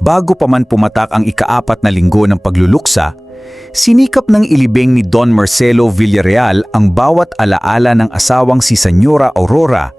Bago pa man pumatak ang ikaapat na linggo ng pagluluksa, sinikap ng ilibing ni Don Marcelo Villarreal ang bawat alaala ng asawang si Senyora Aurora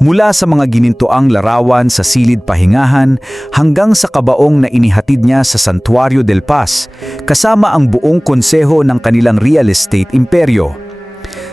mula sa mga ginintoang larawan sa silid pahingahan hanggang sa kabaong na inihatid niya sa Santuario del Paz kasama ang buong konseho ng kanilang real estate imperyo.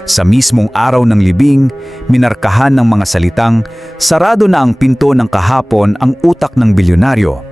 Sa mismong araw ng libing, minarkahan ng mga salitang, sarado na ang pinto ng kahapon ang utak ng bilyonaryo.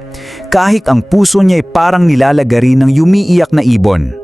Kahit ang puso niya ay parang nilalagari ng yumiiyak na ibon.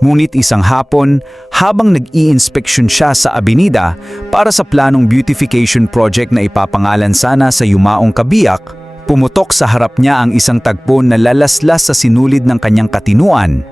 Ngunit isang hapon, habang nag-i-inspeksyon siya sa Avenida para sa planong beautification project na ipapangalan sana sa Yumaong Kabiyak, pumutok sa harap niya ang isang tagpo na lalaslas sa sinulid ng kanyang katinuan.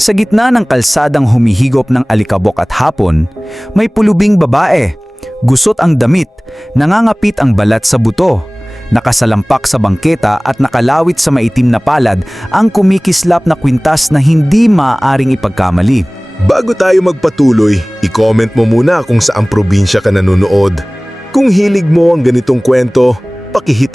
Sa gitna ng kalsadang humihigop ng alikabok at hapon, may pulubing babae. Gusot ang damit, nangangapit ang balat sa buto. Nakasalampak sa bangketa at nakalawit sa maitim na palad ang kumikislap na kwintas na hindi maaaring ipagkamali. Bago tayo magpatuloy, i-comment mo muna kung saang probinsya ka nanonood. Kung hilig mo ang ganitong kwento, pakihit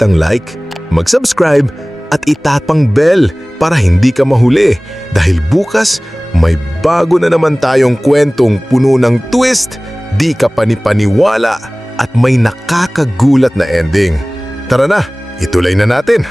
ang like, mag-subscribe at itapang bell para hindi ka mahuli dahil bukas may bago na naman tayong kwentong puno ng twist, di ka panipaniwala at may nakakagulat na ending. Tara na, ituloy na natin.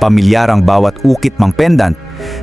Pamilyar ang bawat ukit mang pendant,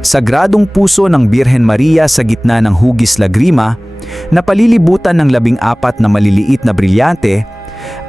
sagradong puso ng Birhen Maria sa gitna ng hugis lagrima, napalilibutan ng labing apat na maliliit na brilyante,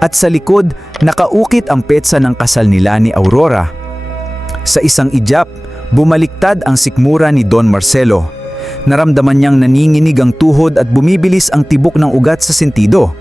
at sa likod nakaukit ang petsa ng kasal nila ni Aurora. Sa isang idyap, bumaliktad ang sikmura ni Don Marcelo. Naramdaman niyang naninginig ang tuhod at bumibilis ang tibok ng ugat sa sentido.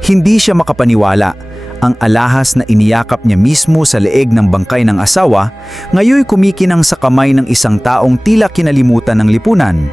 Hindi siya makapaniwala. Ang alahas na iniyakap niya mismo sa leeg ng bangkay ng asawa, ngayoy kumikinang sa kamay ng isang taong tila kinalimutan ng lipunan.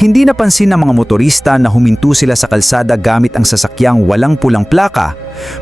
Hindi napansin ng mga motorista na huminto sila sa kalsada gamit ang sasakyang walang pulang plaka.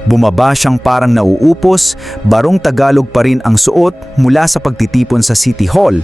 Bumaba siyang parang nauupos, barong Tagalog pa rin ang suot mula sa pagtitipon sa City Hall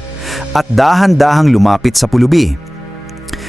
at dahan-dahang lumapit sa pulubi.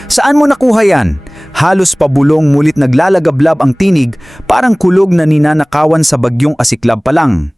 Saan mo nakuha yan? Halos pabulong mulit naglalagablab ang tinig parang kulog na ninanakawan sa bagyong asiklab pa lang.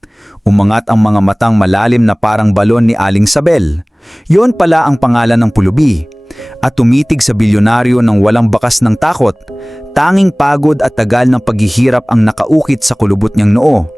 Umangat ang mga matang malalim na parang balon ni Aling Sabel. Yon pala ang pangalan ng pulubi. At tumitig sa bilyonaryo ng walang bakas ng takot. Tanging pagod at tagal ng paghihirap ang nakaukit sa kulubot niyang noo.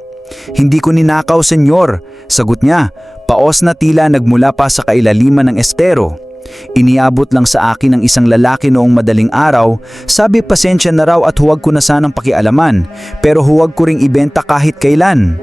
Hindi ko ninakaw, senyor. Sagot niya, paos na tila nagmula pa sa kailaliman ng estero. Iniabot lang sa akin ng isang lalaki noong madaling araw, sabi pasensya na raw at huwag ko na sanang pakialaman, pero huwag ko ring ibenta kahit kailan.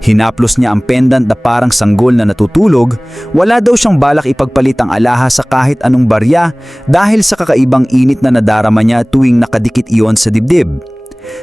Hinaplos niya ang pendant na parang sanggol na natutulog, wala daw siyang balak ipagpalit ang alahas sa kahit anong barya dahil sa kakaibang init na nadarama niya tuwing nakadikit iyon sa dibdib.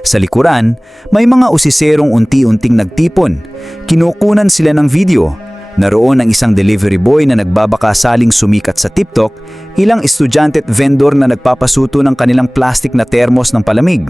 Sa likuran, may mga usiserong unti-unting nagtipon. Kinukunan sila ng video. Naroon ang isang delivery boy na nagbabakasaling sumikat sa TikTok, ilang estudyante at vendor na nagpapasuto ng kanilang plastic na termos ng palamig.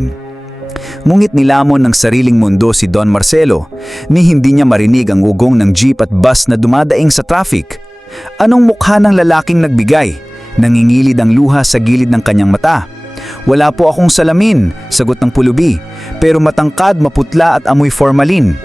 Ngunit nilamon ng sariling mundo si Don Marcelo ni hindi niya marinig ang ugong ng jeep at bus na dumadaing sa traffic. Anong mukha ng lalaking nagbigay? Nangingilid ang luha sa gilid ng kanyang mata. Wala po akong salamin, sagot ng pulubi, pero matangkad, maputla at amoy formalin.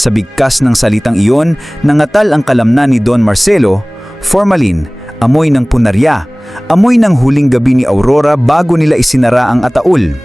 Sa bigkas ng salitang iyon, nangatal ang kalamnan ni Don Marcelo, formalin, amoy ng punarya, amoy ng huling gabi ni Aurora bago nila isinara ang ataul.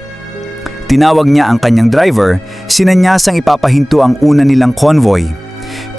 Tinawag niya ang kanyang driver, sinanyasang ipapahinto ang una nilang convoy.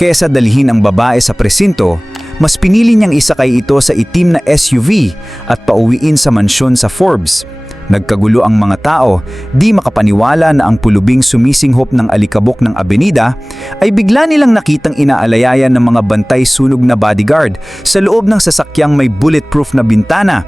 Kesa dalhin ang babae sa presinto, mas pinili niyang isakay ito sa itim na SUV at pauwiin sa mansyon sa Forbes. Nagkagulo ang mga tao, di makapaniwala na ang pulubing sumisinghop ng alikabok ng abenida ay bigla nilang nakitang inaalayayan ng mga bantay sunog na bodyguard sa loob ng sasakyang may bulletproof na bintana.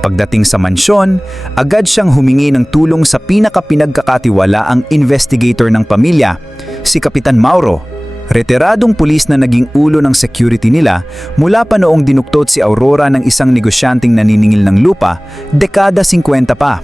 Pagdating sa mansyon, agad siyang humingi ng tulong sa pinakapinagkakatiwalaang investigator ng pamilya, si Kapitan Mauro. Retiradong pulis na naging ulo ng security nila mula pa noong dinuktot si Aurora ng isang negosyanteng naniningil ng lupa, dekada 50 pa.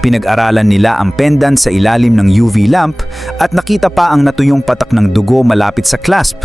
Pinag-aralan nila ang pendant sa ilalim ng UV lamp at nakita pa ang natuyong patak ng dugo malapit sa clasp.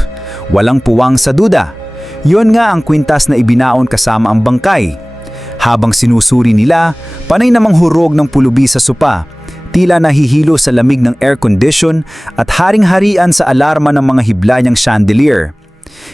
Walang puwang sa duda. Yon nga ang kwintas na ibinaon kasama ang bangkay. Habang sinusuri nila, panay namang hurog ng pulubi sa sopa tila nahihilo sa lamig ng air condition at haring-harian sa alarma ng mga hibla niyang chandelier.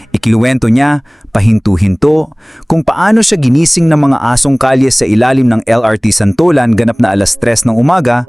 Ikiluwento niya, pahinto-hinto, kung paano siya ginising ng mga asong kalye sa ilalim ng LRT Santolan ganap na alas 3 ng umaga,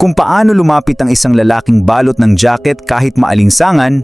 kung paano lumapit ang isang lalaking balot ng jacket kahit maalinsangan,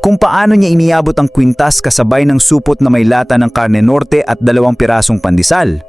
kung paano niya iniabot ang kwintas kasabay ng supot na may lata ng karne norte at dalawang pirasong pandesal.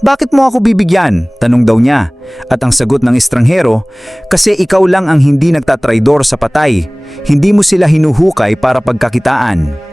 Bakit mo ako bibigyan? Tanong daw niya. At ang sagot ng estranghero, kasi ikaw lang ang hindi nagtatraidor sa patay. Hindi mo sila hinuhukay para pagkakitaan.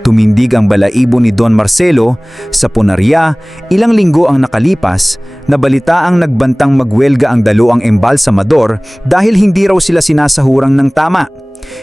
Tumindig ang balaibo ni Don Marcelo sa Ponarya, ilang linggo ang nakalipas, nabalita ang nagbantang magwelga ang daloang embalsamador dahil hindi raw sila sinasahurang ng tama.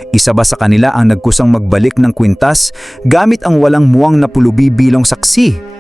Isa ba sa kanila ang nagkusang magbalik ng kwintas gamit ang walang muwang na pulubi bilong saksi?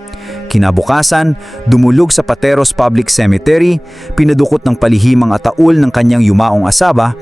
Kinabukasan, dumulog sa Pateros Public Cemetery, pinadukot ng palihimang ataul ng kanyang yumaong asaba,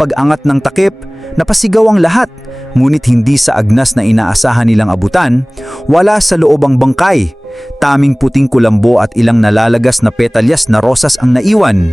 pag-angat ng takip, napasigaw ang lahat, ngunit hindi sa agnas na inaasahan nilang abutan, wala sa loob ang bangkay. Taming puting kulambo at ilang nalalagas na petalyas na rosas ang naiwan.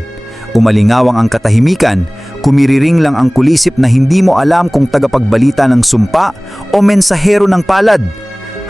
Umalingawang ang katahimikan, kumiriring lang ang kulisip na hindi mo alam kung tagapagbalita ng sumpa o mensahero ng palad.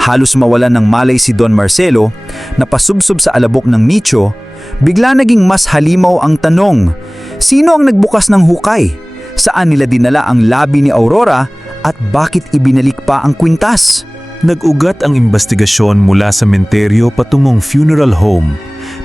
Halos mawalan ng malay si Don Marcelo, napasubsob sa alabok ng nicho, bigla naging mas halimaw ang tanong, sino ang nagbukas ng hukay? Saan nila dinala ang labi ni Aurora at bakit ibinalik pa ang kwintas? Nag-ugat ang investigasyon mula sa menteryo patungong funeral home.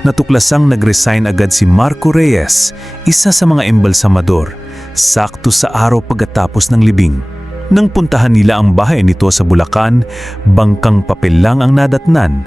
Natuklasang nag-resign agad si Marco Reyes, isa sa mga embalsamador, sakto sa araw pagkatapos ng libing. Nang puntahan nila ang bahay nito sa Bulacan, bangkang papel lang ang nadatnan.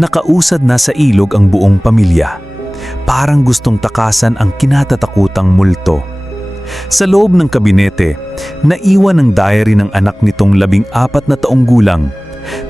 Nakausad na sa ilog ang buong pamilya. Parang gustong takasan ang kinatatakutang multo. Sa loob ng kabinete, naiwan ang diary ng anak nitong labing apat na taong gulang.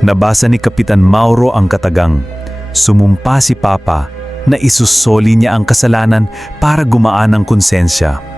Nabasa ni Kapitan Mauro ang katagang. Sumumpa si Papa na isusoli niya ang kasalanan para gumaan ang konsensya.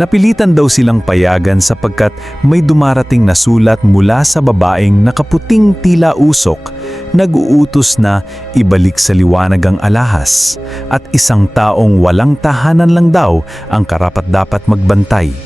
Napilitan daw silang payagan sapagkat may dumarating na sulat mula sa babaeng nakaputing tila usok, nag-uutos na ibalik sa liwanag ang alahas at isang taong walang tahanan lang daw ang karapat-dapat magbantay.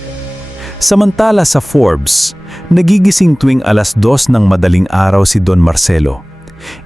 Samantala sa Forbes, nagigising tuwing alas dos ng madaling araw si Don Marcelo.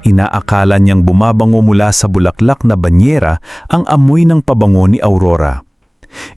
Inaakala niyang bumabango mula sa bulaklak na banyera ang amoy ng pabango ni Aurora.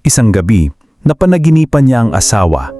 Isang gabi, napanaginipan niya ang asawa.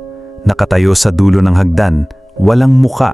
Nakatayo sa dulo ng hagdan, walang muka.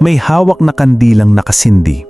May hawak na kandilang nakasindi.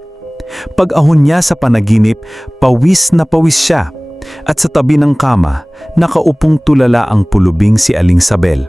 Pag-ahon niya sa panaginip, pawis na pawis siya. At sa tabi ng kama, nakaupong tulala ang pulubing si Aling Sabel.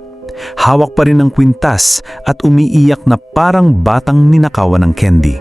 Hawak pa rin ang kwintas at umiiyak na parang batang ninakawan ng candy.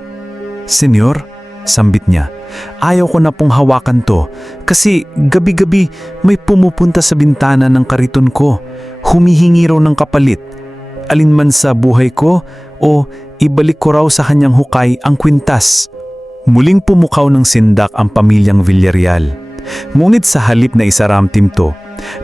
Senyor, sambit niya, ayaw ko na pong hawakan to kasi gabi-gabi may pumupunta sa bintana ng kariton ko. Humihingi raw ng kapalit. Alinman sa buhay ko o ibalik ko raw sa kanyang hukay ang kwintas. Muling pumukaw ng sindak ang pamilyang Villarreal. Ngunit sa halip na isaramtim to,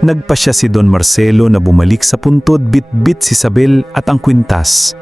nagpa siya si Don Marcelo na bumalik sa puntod bit-bit si Isabel at ang kwintas.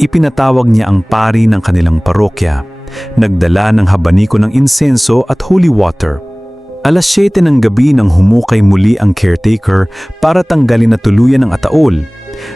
Ipinatawag niya ang pari ng kanilang parokya. Nagdala ng habaniko ng insenso at holy water. Alas 7 ng gabi nang humukay muli ang caretaker para tanggalin na tuluyan ang ataol.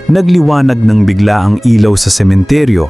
Nagliwanag ng bigla ang ilaw sa sementeryo.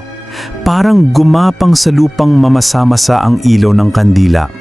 Parang gumapang sa lupang mamasamasa ang ilaw ng kandila.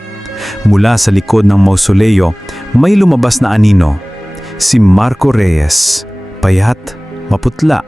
Mula sa likod ng mausoleo, may lumabas na anino. Si Marco Reyes. Payat, maputla.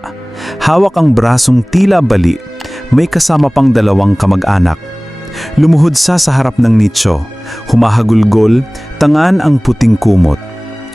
Hawak ang brasong tila bali. May kasama pang dalawang kamag-anak. Lumuhod sa sa harap ng nicho. Humahagulgol, tangan ang puting kumot.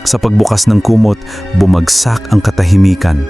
Sa pagbukas ng kumot, bumagsak ang katahimikan.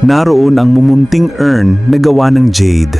Naroon ang mumunting urn na gawa ng jade.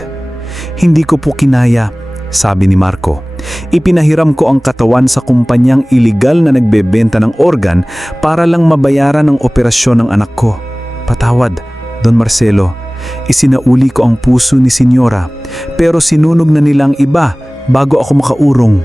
Hindi ko po kinaya, sabi ni Marco. Ipinahiram ko ang katawan sa kumpanyang iligal na nagbebenta ng organ para lang mabayaran ang operasyon ng anak ko. Patawad, Don Marcelo. Isinauli ko ang puso ni Senyora, pero sinunog na nilang iba bago ako makaurong.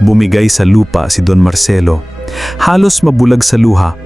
Bumigay sa lupa si Don Marcelo. Halos mabulag sa luha.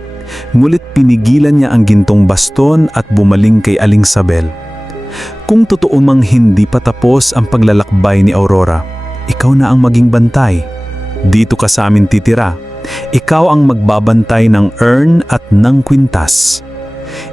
Ngulit pinigilan niya ang gintong baston at bumaling kay Aling Sabel. Kung totoo mang hindi pa tapos ang paglalakbay ni Aurora, ikaw na ang maging bantay. Dito ka sa amin titira. Ikaw ang magbabantay ng urn at ng kwintas.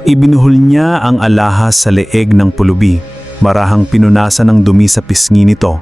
Ibinuhol niya ang alahas sa leeg ng pulubi. Marahang pinunasan ng dumi sa pisngi nito.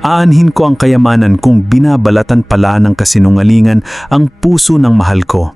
Aanhin ko ang kayamanan kung binabalatan pala ng kasinungalingan ang puso ng mahal ko.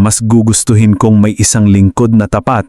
Mas gugustuhin kong may isang lingkod na tapat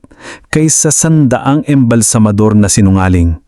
kaysa sandaang embalsamador na sinungaling.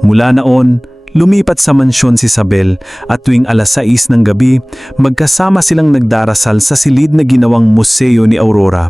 Mula naon, lumipat sa mansyon si Isabel at tuwing alas 6 ng gabi, magkasama silang nagdarasal sa silid na ginawang museo ni Aurora.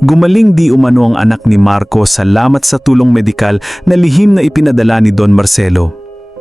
Gumaling di umano ang anak ni Marco salamat sa tulong medikal na lihim na ipinadala ni Don Marcelo.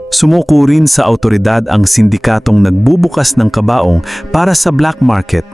Sumuko rin sa autoridad ang sindikatong nagbubukas ng kabaong para sa black market.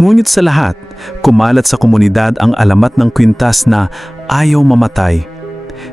Ngunit sa lahat, kumalat sa komunidad ang alamat ng kwintas na ayaw mamatay.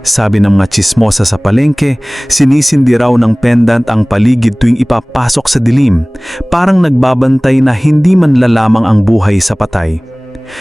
Sabi ng mga chismosa sa palengke, sinisindi raw ng pendant ang paligid tuwing ipapasok sa dilim, parang nagbabantay na hindi man lalamang ang buhay sa patay.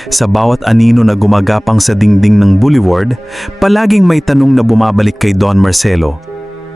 Sa bawat anino na gumagapang sa dingding ng boulevard, palaging may tanong na bumabalik kay Don Marcelo.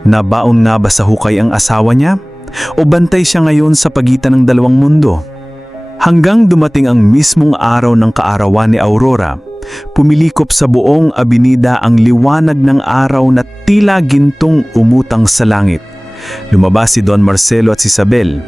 Nabaon nga ba sa hukay ang asawa niya? O bantay siya ngayon sa pagitan ng dalawang mundo? Hanggang dumating ang mismong araw ng kaarawan ni Aurora, pumilikop sa buong abinida ang liwanag ng araw na tila gintong umutang sa langit. Lumabas si Don Marcelo at si Isabel.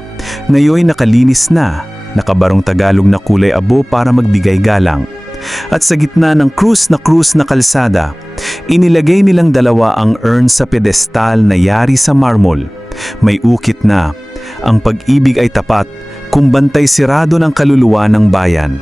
Ngayoy nakalinis na, nakabarong Tagalog na kulay abo para magbigay galang. At sa gitna ng krus na krus na kalsada, inilagay nilang dalawa ang urn sa pedestal na yari sa marmol. May ukit na, ang pag-ibig ay tapat kung bantay sirado ng kaluluwa ng bayan.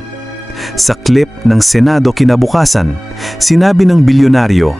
Sa clip ng Senado kinabukasan, sinabi ng bilyonaryo,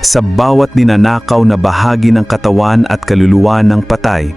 sa bawat ninanakaw na bahagi ng katawan at kaluluwa ng patay,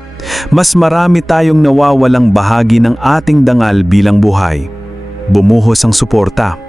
mas marami tayong nawawalang bahagi ng ating dangal bilang buhay. Bumuhos ang suporta.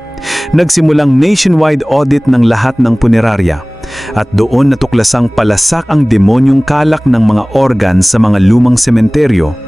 Nagsimulang nationwide audit ng lahat ng punerarya at doon natuklasang palasak ang demonyong kalak ng mga organ sa mga lumang sementeryo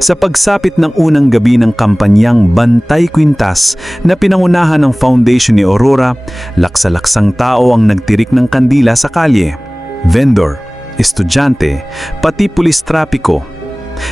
sa pagsapit ng unang gabi ng kampanyang Bantay Quintas na pinangunahan ng foundation ni Aurora, laksa-laksang tao ang nagtirik ng kandila sa kalye. Vendor, estudyante, pati pulis trapiko.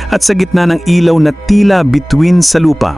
At sa gitna ng ilaw na tila bituin sa lupa,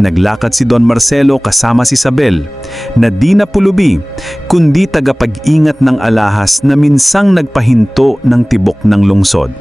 naglakad si Don Marcelo kasama si Isabel na di na pulubi kundi tagapag-ingat ng alahas na minsang nagpahinto ng tibok ng lungsod.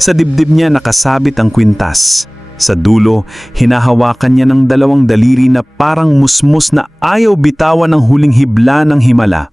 Sa dibdib niya nakasabit ang kwintas. Sa dulo, hinahawakan niya ng dalawang daliri na parang musmus na ayaw bitawan ng huling hibla ng himala.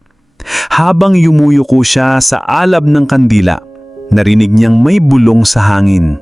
Habang yumuyuko siya sa alab ng kandila, narinig niyang may bulong sa hangin.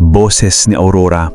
Boses ni Aurora.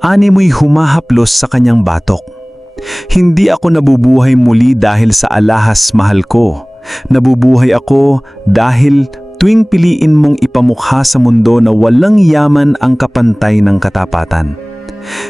Ani mo'y humahaplos sa kanyang batok. Hindi ako nabubuhay muli dahil sa alahas mahal ko. Nabubuhay ako dahil tuwing piliin mong ipamukha sa mundo na walang yaman ang kapantay ng katapatan.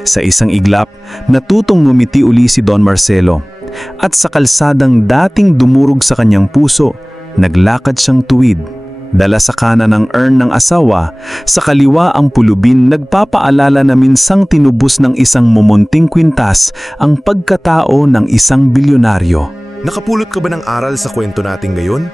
Sa isang iglap, natutong ngumiti uli si Don Marcelo. At sa kalsadang dating dumurog sa kanyang puso, naglakad siyang tuwid. Dala sa kanan ng urn ng asawa, sa kaliwa ang pulubin nagpapaalala na minsang tinubos ng isang mumunting kwintas ang pagkatao ng isang bilyonaryo. Nakapulot ka ba ng aral sa kwento natin ngayon?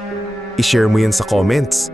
I-share mo yan sa comments.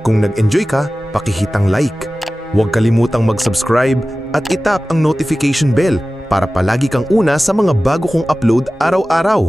Kung nag-enjoy ka, pakihitang like. Huwag kalimutang mag-subscribe at itap ang notification bell para palagi kang una sa mga bago kong upload araw-araw.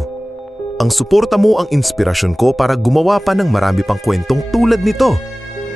Ang suporta mo ang inspirasyon ko para gumawa pa ng marami pang kwentong tulad nito.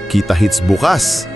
Kita hits bukas!